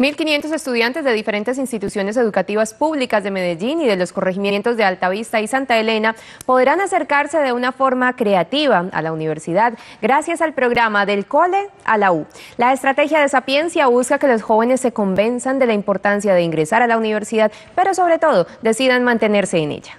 1.500 estudiantes de diferentes instituciones educativas públicas de Medellín y de los corregimientos de Altavista y Santa Elena podrán acercarse de una forma creativa a la universidad gracias al programa del Cole a la U. La estrategia de Sapiencia busca que los jóvenes se convenzan de la importancia de ingresar a la universidad, pero sobre todo decidan mantenerse en ella.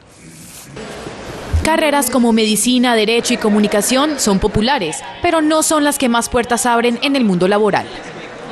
Carreras como medicina, derecho y comunicación son populares, pero no son las que más puertas abren en el mundo laboral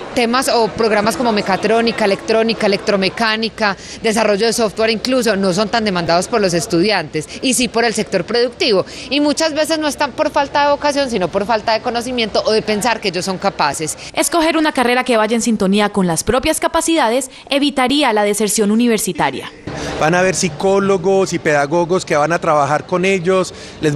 temas o programas como mecatrónica, electrónica, electromecánica, desarrollo de software incluso, no son tan demandados por los estudiantes y sí por el sector productivo. Y muchas veces no están por falta de vocación, sino por falta de conocimiento o de pensar que ellos son capaces. Escoger una carrera que vaya en sintonía con las propias capacidades evitaría la deserción universitaria. Van a haber psicólogos y pedagogos que van a trabajar con ellos, les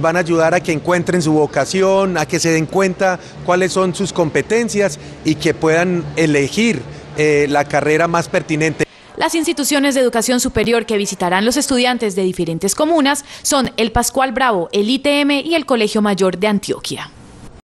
van a ayudar a que encuentren su vocación, a que se den cuenta cuáles son sus competencias y que puedan elegir eh, la carrera más pertinente. Las instituciones de educación superior que visitarán los estudiantes de diferentes comunas son el Pascual Bravo, el ITM y el Colegio Mayor de Antioquia.